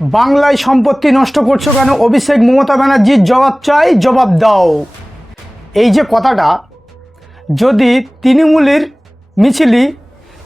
বাংলায় সম্পত্তি নষ্ট করছ কেন? অভিষেক মমতা ব্যানার্জির জবাব চাই, জবাব দাও। এই যে কথাটা, যদি তৃণমূলের মিছিলি,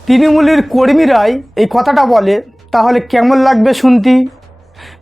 তৃণমূলের কর্মীরাই এই কথাটা বলে, তাহলে কেমন লাগবে শুনতি?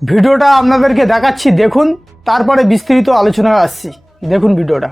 ভিডিওটা আপনাদেরকে দেখাচ্ছি, দেখুন, তারপরে বিস্তৃত আলোচনায় আসছি। দেখুন ভিডিওটা।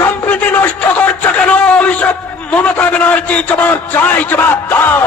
সম্প্রীতি নষ্ট করছ কেন অভিষেক? মমতা ব্যানার্জি জবাব চাই জবাব দাও।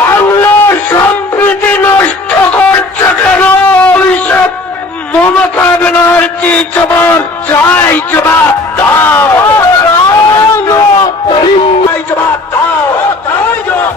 বাংলার সম্প্রীতি নষ্ট করছ কেন অভিষেক? মমতা ব্যানার্জি জবাব চাই জবাব দাও।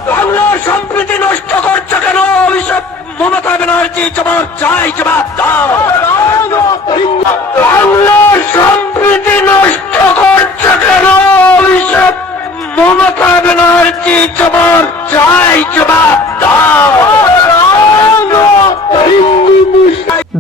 বাংলার সম্প্রীতি নষ্ট করছ কেন অভিষেক? মমতা ব্যানার্জি জবাব চাই জবাব দাও। বাংলার সম্প্রীতি নষ্ট করছে কেন মমতা ব্যানার্জি জবাব চাই, জবাব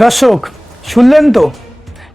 দর্শক, শুনলেন তো?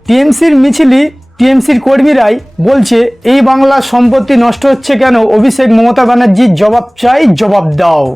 টিএমসির মিছিলি, টিএমসির কর্মীরাই বলছে, এই বাংলার সম্পত্তি নষ্ট হচ্ছে কেন? অভিষেক মমতা ব্যানার্জির জবাব চাই, জবাব দাও।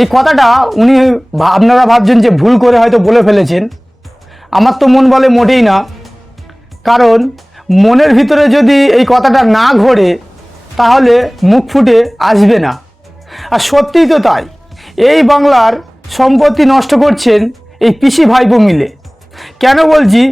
এই কথাটা উনি আপনারা ভাবছেন যে ভুল করে হয়তো বলে ফেলেছেন। আমার তো মন বলে মোটেই না। কারণ মনের ভিতরে যদি এই কথাটা না ঘোরে, তাহলে মুখ ফুটে আসবে না। আর সত্যিই তো তাই। এই বাংলার সম্পত্তি নষ্ট করছেন এই পিসি ভাইপো মিলে। কেন বলছি,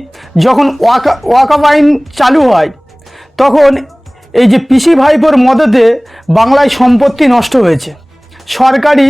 যখন ওয়াকা ওয়াকাব আইন চালু হয়, তখন এই যে পিসি ভাইপোর মদতে বাংলায় সম্পত্তি নষ্ট হয়েছে। সরকারি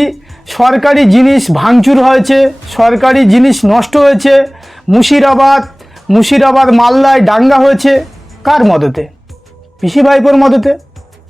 সরকারি জিনিস ভাঙচুর হয়েছে, সরকারি জিনিস নষ্ট হয়েছে, মুর্শিদাবাদ মুর্শিদাবাদ মালদায় ডাঙ্গা হয়েছে কার মদতে? পিসি ভাইপোর মদতে?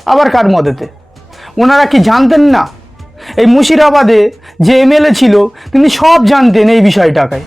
আবার কার মদতে? ওনারা কি জানতেন না? এই মুর্শিদাবাদে যে এমএলএ ছিল, তিনি সব জানতেন এই বিষয়টাকে।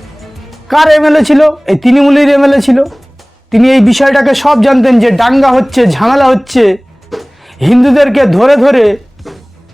কার এমএলএ ছিল? এই তৃণমূলের এমএলএ ছিল। তিনি এই বিষয়টাকে সব জানতেন যে ডাঙ্গা হচ্ছে, ঝামেলা হচ্ছে। হিন্দুদেরকে ধরে ধরে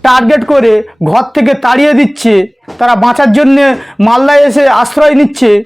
টার্গেট করে ঘর থেকে তাড়িয়ে দিচ্ছে। তারা বাঁচার জন্যে মালদায় এসে আশ্রয় নিচ্ছে।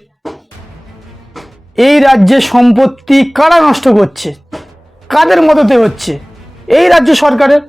এই রাজ্যে সম্পত্তি কারা নষ্ট করছে? কাদের মদতে হচ্ছে? এই রাজ্য সরকারের?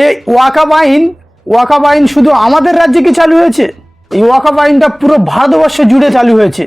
এই ওয়াকাব আইন ওয়াকাব আইন শুধু আমাদের রাজ্যে কি চালু হয়েছে? এই ওয়াকাব আইনটা পুরো ভারতবর্ষ জুড়ে চালু হয়েছে।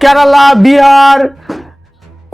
কেরালা, বিহার,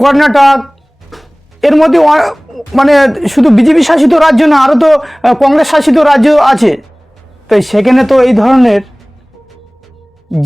কর্ণাটক, এর মধ্যে মানে শুধু বিজেপি শাসিত রাজ্য না আরও তো কংগ্রেস শাসিত রাজ্য আছে। তাই সেখানে তো এই ধরনের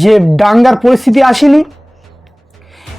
যে ডাঙ্গার পরিস্থিতি আসেনি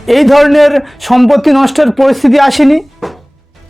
এই ধরনের সম্পত্তি নষ্টের পরিস্থিতি আসেনি।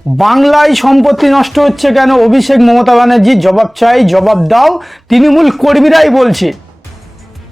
বাংলায় সম্পত্তি নষ্ট হচ্ছে কেন? অভিষেক মমতা ব্যানার্জি জবাব চাই, জবাব দাও। তৃণমূল কর্মীরাই বলছে।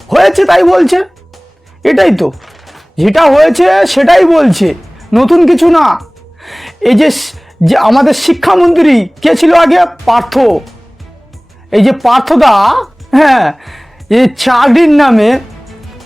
হয়েছে তাই বলছে। এটাই তো। যেটা হয়েছে সেটাই বলছে। নতুন কিছু না। এই যে যে আমাদের শিক্ষামন্ত্রী, কে ছিল আগে? পার্থ। এই যে পার্থদা হ্যাঁ এই চাকরির নামে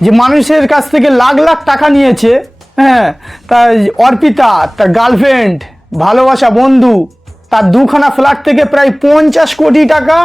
যে মানুষের কাছ থেকে লাখ লাখ টাকা নিয়েছে হ্যাঁ তার অর্পিতা, তার গার্লফ্রেন্ড ভালোবাসা বন্ধু, তার দুখানা ফ্ল্যাট থেকে প্রায় পঞ্চাশ কোটি টাকা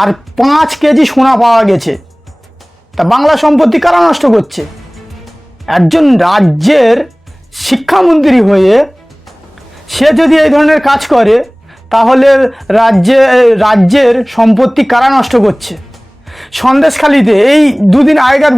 আর পাঁচ কেজি সোনা পাওয়া গেছে। তা বাংলা সম্পত্তি কারা নষ্ট করছে? একজন রাজ্যের শিক্ষামন্ত্রী হয়ে সে যদি এই ধরনের কাজ করে, তাহলে রাজ্যে, রাজ্যের সম্পত্তি কারা নষ্ট করছে? সন্দেশখালিতে এই দুদিন আগেকার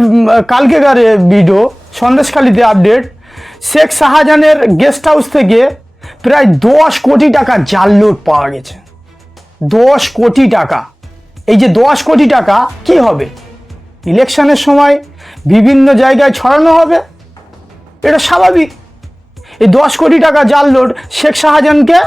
কালকেকার ভিডিও সন্দেশখালিতে আপডেট শেখ শাহজাহানের গেস্ট হাউস থেকে প্রায় দশ কোটি টাকা জাল নোট পাওয়া গেছে। দশ কোটি টাকা। এই যে দশ কোটি টাকা, কি হবে? ইলেকশনের সময় বিভিন্ন জায়গায় ছড়ানো হবে? এটা স্বাভাবিক। এই দশ কোটি টাকা জাল নোট শেখ শাহজাহানকে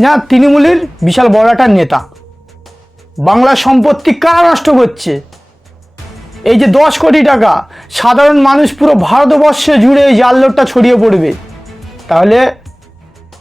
না তৃণমূলের বিশাল বড় একটা নেতা? বাংলার সম্পত্তি কারা নষ্ট করছে? এই যে দশ কোটি টাকা, সাধারণ মানুষ পুরো ভারতবর্ষে জুড়ে এই জাল নোটটা ছড়িয়ে পড়বে। তাহলে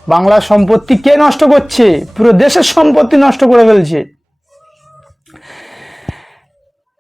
বাংলার সম্পত্তি কে নষ্ট করছে? পুরো দেশের সম্পত্তি নষ্ট করে ফেলছে।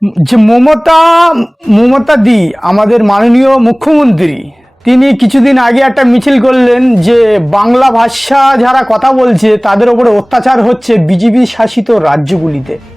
যে মমতা মমতা দি, আমাদের মাননীয় মুখ্যমন্ত্রী, তিনি কিছুদিন আগে একটা মিছিল করলেন যে বাংলা ভাষা যারা কথা বলছে, তাদের ওপরে অত্যাচার হচ্ছে বিজেপি শাসিত রাজ্যগুলিতে।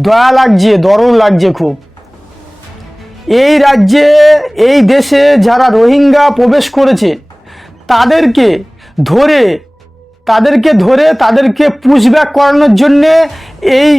দয়া লাগছে দরদ লাগছে খুব। এই রাজ্যে, এই দেশে যারা রোহিঙ্গা প্রবেশ করেছে, তাদেরকে ধরে তাদেরকে ধরে, তাদেরকে পুশব্যাক করানোর জন্যে এই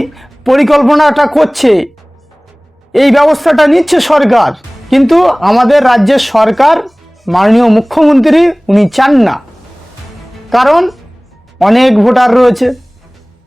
পরিকল্পনাটা করছে। এই ব্যবস্থাটা নিচ্ছে সরকার। কিন্তু আমাদের রাজ্যের সরকার, মাননীয় মুখ্যমন্ত্রী, উনি চান না। কারণ অনেক ভোটার রয়েছে,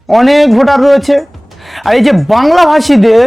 অনেক ভোটার রয়েছে। আর এই যে বাংলাভাষীদের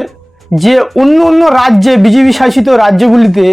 যে অন্য অন্য রাজ্যে, বিজেপি শাসিত রাজ্যগুলিতে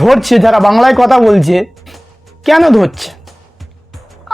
ধরছে, যারা বাংলায় কথা বলছে, কেন ধরছে?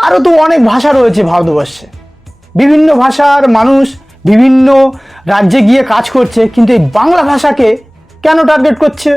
আরও তো অনেক ভাষা রয়েছে ভারতবর্ষে। বিভিন্ন ভাষার মানুষ বিভিন্ন রাজ্যে গিয়ে কাজ করছে, কিন্তু এই বাংলা ভাষাকে কেন টার্গেট করছে?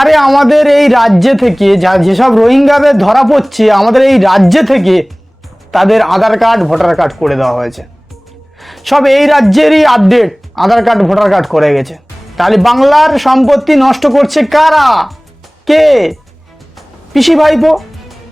আরে আমাদের এই রাজ্যে থেকে যা যেসব রোহিঙ্গাদের ধরা পড়ছে, আমাদের এই রাজ্যে থেকে তাদের আধার কার্ড ভোটার কার্ড করে দেওয়া হয়েছে। সব এই রাজ্যেরই update Aadhaar card voter card করে গেছে। তাহলে বাংলার সম্পত্তি নষ্ট করছে কারা? কে? পিসি ভাইপো।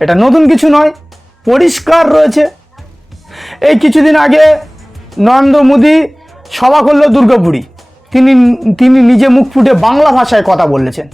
এটা নতুন কিছু নয়, পরিষ্কার রয়েছে। এই কিছুদিন আগে নরেন্দ্র মোদী সভা করল দুর্গাপুরী। তিনি তিনি নিজে মুখ ফুটে বাংলা ভাষায় কথা বলেছেন।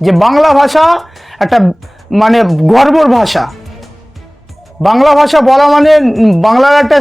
যে বাংলা ভাষা একটা মানে গর্বর ভাষা। বাংলা ভাষা বলা মানে বাংলার একটা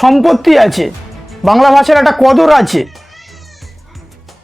সম্পত্তি আছে, বাংলা ভাষার একটা কদর আছে।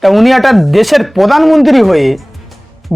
তা উনি একটা দেশের প্রধানমন্ত্রী হয়ে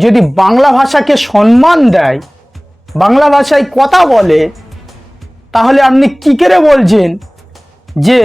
যদি বাংলা ভাষাকে সম্মান দেয়, বাংলা ভাষায় কথা বলে, তাহলে আপনি কী করে বলছেন যে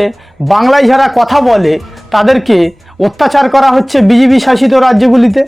বাংলায় যারা কথা বলে, তাদেরকে অত্যাচার করা হচ্ছে বিজেপি শাসিত রাজ্যগুলিতে?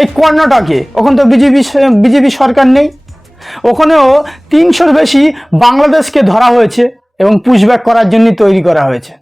এই কর্ণাটকে ওখান তো বিজেপি বিজেপি সরকার নেই। ওখানেও তিনশোর বেশি বাংলাদেশকে ধরা হয়েছে এবং পুশব্যাক করার জন্য তৈরি করা হয়েছে।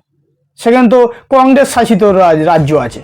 সেখানে তো কংগ্রেস শাসিত রাজ- রাজ্য আছে।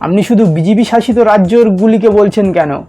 আপনি শুধু বিজেপি শাসিত রাজ্যগুলিকে বলছেন কেন?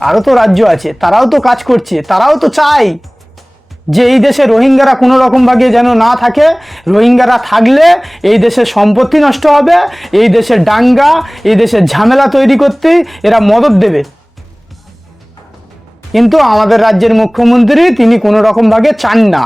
আরও তো রাজ্য আছে, তারাও তো কাজ করছে, তারাও তো চায় যে এই দেশে রোহিঙ্গারা কোনো রকমভাবে যেন না থাকে। রোহিঙ্গারা থাকলে এই দেশের সম্পত্তি নষ্ট হবে, এই দেশের ডাঙ্গা এই দেশের ঝামেলা তৈরি করতে এরা মদত দেবে। কিন্তু আমাদের রাজ্যের মুখ্যমন্ত্রী তিনি কোনো রকমভাবে চান না।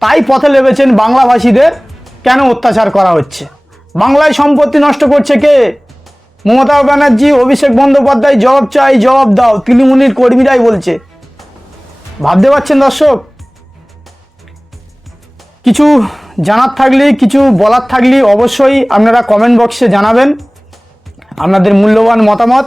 তাই পথে লেবেছেন বাংলাভাষীদের কেন অত্যাচার করা হচ্ছে? বাংলায় সম্পত্তি নষ্ট করছে কে? মমতা ব্যানার্জি, অভিষেক বন্দ্যোপাধ্যায় জবাব চাই, জবাব দাও, তৃণমূলের কর্মীরাই বলছে। ভাবতে পারছেন দর্শক? কিছু জানার থাকলে, কিছু বলার থাকলে অবশ্যই আপনারা কমেন্ট বক্সে জানাবেন। আপনাদের মূল্যবান মতামত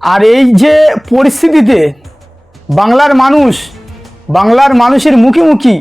আর এই যে পরিস্থিতিতে বাংলার মানুষ, বাংলার মানুষের মুখে মুখি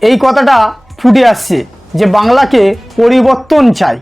এই কথাটা ফুটে আসছে যে বাংলাকে পরিবর্তন চাই।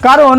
কারণ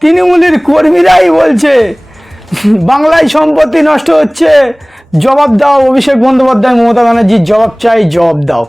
তৃণমূলের কর্মীরাই বলছে, বাংলায় সম্পত্তি নষ্ট হচ্ছে, জবাব দাও অভিষেক বন্দ্যোপাধ্যায়, মমতা ব্যানার্জির জবাব চাই, জবাব দাও।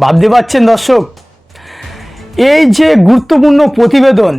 ভাবতে পারছেন দর্শক? এই যে গুরুত্বপূর্ণ প্রতিবেদন,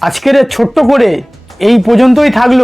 আজকের ছোট্ট করে এই পর্যন্তই থাকল।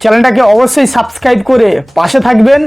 চ্যানেলটাকে অবশ্যই সাবস্ক্রাইব করে পাশে থাকবেন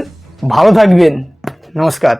ভালো থাকবেন। নমস্কার।